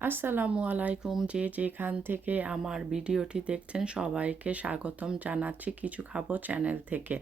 আসসালামু আলাইকুম যে যেখান থেকে আমার ভিডিওটি দেখছেন সবাইকে স্বাগতম জানাচ্ছি কিছু খাব চ্যানেল থেকে।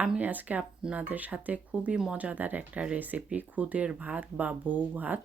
আমি আজকে আপনাদের সাথে খুবই মজাদার একটা রেসিপি খুদের ভাত বা বউ ভাত।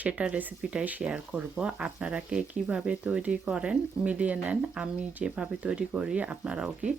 সেটা রেসিপিটাই শেয়ার করব। আপনারা কে কীভাবে তৈরি করেন মিলিয়ে নেন। আমি যেভাবে তৈরি করি, আপনারাও কি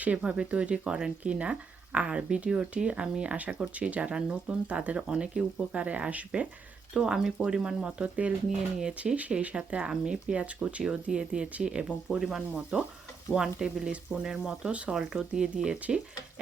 সেভাবে তৈরি করেন কি না আর ভিডিওটি আমি আশা করছি যারা নতুন তাদের অনেকই উপকারে আসবে। তো আমি পরিমাণ মতো তেল নিয়ে নিয়েছি, সেই সাথে আমি পেঁয়াজ কুচিও দিয়ে দিয়েছি এবং পরিমাণ মতো ওয়ান টেবিল স্পুনের মতো সল্টও দিয়ে দিয়েছি।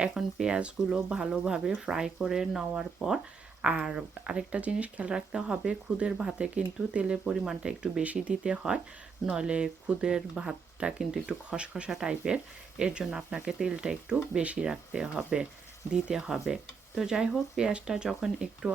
এখন পেঁয়াজগুলো ভালোভাবে ফ্রাই করে নেওয়ার পর, আর আরেকটা জিনিস খেয়াল রাখতে হবে, খুদের ভাতে কিন্তু তেলের পরিমাণটা একটু বেশি দিতে হয়, নইলে খুদের ভাতটা কিন্তু একটু খসখসা টাইপের এর জন্য আপনাকে তেলটা একটু বেশি রাখতে হবে, দিতে হবে। তো যাই হোক, পেঁয়াজটা যখন একটু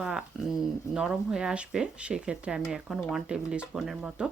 নরম হয়ে আসবে, সেক্ষেত্রে আমি এখন ওয়ান টেবিল স্পুনের মতো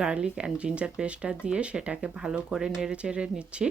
গার্লিক অ্যান্ড জিঞ্জার পেস্টটা দিয়ে সেটাকে ভালো করে নেড়ে চেড়ে নিচ্ছি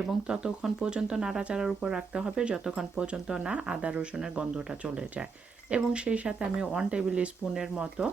এবং ততক্ষণ পর্যন্ত নাড়াচাড়ার উপর রাখতে হবে, যতক্ষণ পর্যন্ত না আদা রসুনের গন্ধটা চলে যায়। এবং সেই সাথে আমি ওয়ান টেবিল স্পুনের মতো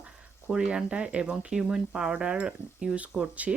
কোরিয়ানটা এবং কিউমিন পাউডার ইউজ করছি।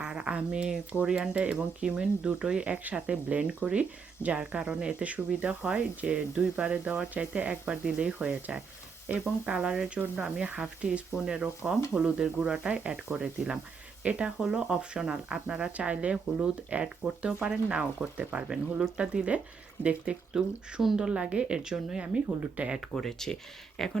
আর আমি কোরিয়ানটা এবং কিউমিন দুটোই একসাথে ব্লেন্ড করি, যার কারণে এতে সুবিধা হয় যে দুইবারে দেওয়ার চাইতে একবার দিলেই হয়ে যায়। এবং কালারের জন্য আমি হাফ টি স্পুনেরও কম হলুদের গুঁড়াটাই অ্যাড করে দিলাম। এটা হলো অপশনাল আপনারা চাইলে হলুদ অ্যাড করতেও পারেন, নাও করতে পারবেন। হলুদটা দিলে দেখতে একটু সুন্দর লাগে, এর জন্যই আমি হলুদটা অ্যাড করেছি। এখন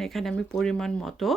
এখানে আমি পরিমাণ মতো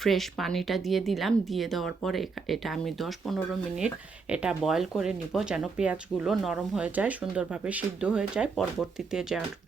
ফ্রেশ পানিটা দিয়ে দিলাম। দিয়ে দেওয়ার পরে এটা আমি দশ পনেরো মিনিট এটা বয়ল করে নিব যেন পেঁয়াজগুলো নরম হয়ে যায়, সুন্দরভাবে সিদ্ধ হয়ে যায়। পরবর্তীতে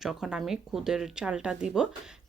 যখন আমি খুদের চালটা দিব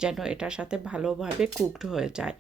যেন এটার সাথে ভালোভাবে কুকড হয়ে যায়।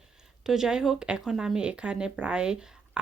তো যাই হোক, এখন আমি এখানে প্রায়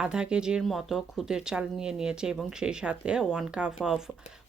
আধা কেজির মতো খুদের চাল নিয়ে নিয়েছে এবং সেই সাথে ওয়ান কাপ অফ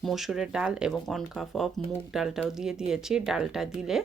মসুরের ডাল এবং ওয়ান কাপ অফ মুগ ডালটাও দিয়ে দিয়েছি। ডালটা দিলে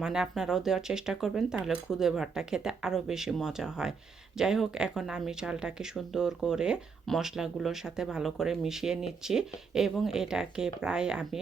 মানে আপনারাও দেওয়ার চেষ্টা করবেন, তাহলে খুদে ভাতটা খেতে আরও বেশি মজা হয়। যাই হোক, এখন আমি চালটাকে সুন্দর করে মশলাগুলোর সাথে ভালো করে মিশিয়ে নিচ্ছি এবং এটাকে প্রায় আমি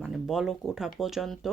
মানে বলক ওঠা পর্যন্ত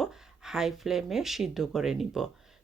হাই ফ্লেমে সিদ্ধ করে নিব।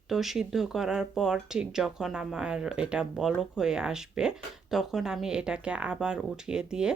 তো সিদ্ধ করার পর ঠিক যখন আমার এটা বলক হয়ে আসবে, তখন আমি এটাকে আবার উঠিয়ে দিয়ে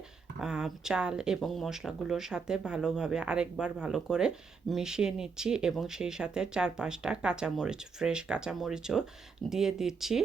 চাল এবং মশলাগুলোর সাথে ভালোভাবে আরেকবার ভালো করে মিশিয়ে নিচ্ছি এবং সেই সাথে চার পাঁচটা কাঁচামরিচ, ফ্রেশ কাঁচামরিচও দিয়ে দিচ্ছি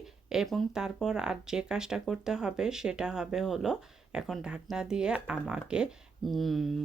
এবং তারপর আর যে কাজটা করতে হবে সেটা হবে হলো এখন ঢাকনা দিয়ে আমাকে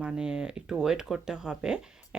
মানে একটু ওয়েট করতে হবে।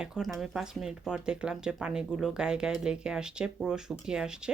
এখন আমি পাঁচ মিনিট পর দেখলাম যে পানিগুলো গায়ে গায়ে লেগে আসছে, পুরো শুকিয়ে আসছে।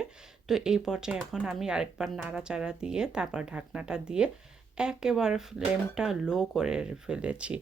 তো এই পর্যায়ে এখন আমি আরেকবার নাড়াচাড়া দিয়ে, তারপর ঢাকনাটা দিয়ে একেবারে ফ্লেমটা লো করে ফেলেছি।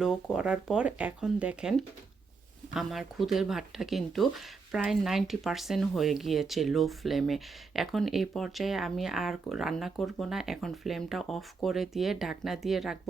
লো করার পর এখন দেখেন আমার খুদের ভাতটা কিন্তু প্রায় নাইনটি পারসেন্ট হয়ে গিয়েছে লো ফ্লেমে এখন এই পর্যায়ে আমি আর রান্না করব না, এখন ফ্লেমটা অফ করে দিয়ে ঢাকনা দিয়ে রাখব।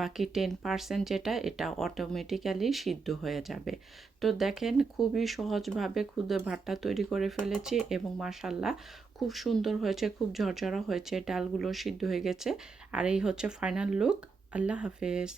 বাকি টেন পারসেন্ট যেটা, এটা অটোমেটিক্যালি সিদ্ধ হয়ে যাবে। তো দেখেন, খুবই সহজভাবে খুদের ভাতটা তৈরি করে ফেলেছি এবং মাসাল্লাহ খুব সুন্দর হয়েছে, খুব ঝরঝরা হয়েছে, ডালগুলো সিদ্ধ হয়ে গেছে। আর এই হচ্ছে ফাইনাল লুক আল্লাহ হাফেজ।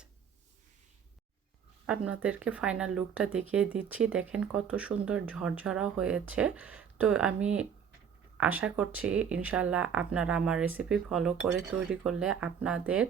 আপনাদেরকে ফাইনাল লুকটা দেখিয়ে দিচ্ছি। দেখেন কত সুন্দর ঝরঝরা হয়েছে। তো আমি আশা করছি ইনশাল্লাহ আপনারা আমার রেসিপি ফলো করে তৈরি করলে আপনাদের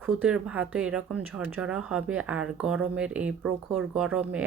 খুদের ভাতও এরকম ঝরঝরা হবে। আর গরমের এই প্রখর গরমে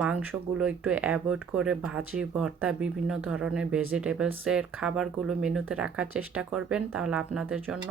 মাংসগুলো একটু অ্যাভয়েড করে ভাজি, ভর্তা, বিভিন্ন ধরনের ভেজিটেবলসের খাবারগুলো মেনুতে রাখার চেষ্টা করবেন। তাহলে আপনাদের জন্য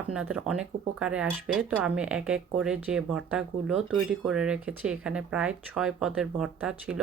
আপনাদের অনেক উপকারে আসবে। তো আমি এক এক করে যে ভর্তাগুলো তৈরি করে রেখেছি, এখানে প্রায় ছয় পদের ভর্তা ছিল।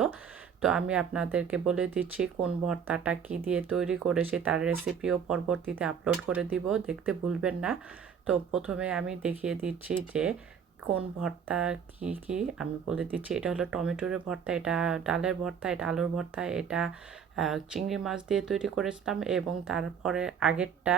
তো আমি আপনাদেরকে বলে দিচ্ছি কোন ভর্তাটা কি দিয়ে তৈরি করেছি, তার রেসিপিও পরবর্তীতে আপলোড করে দিব, দেখতে ভুলবেন না। তো প্রথমে আমি দেখিয়ে দিচ্ছি যে কোন ভর্তা কি কি, আমি বলে দিচ্ছি এটা হলো টমেটোর ভর্তা, এটা ডালের ভর্তা, এটা আলুর ভর্তা, এটা চিংড়ি মাছ দিয়ে তৈরি করেছিলাম এবং তারপরে আগেরটা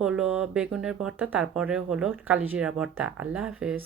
হলো বেগুনের ভর্তা তারপরে হলো কালিজিরা ভর্তা। আল্লাহ হাফেজ।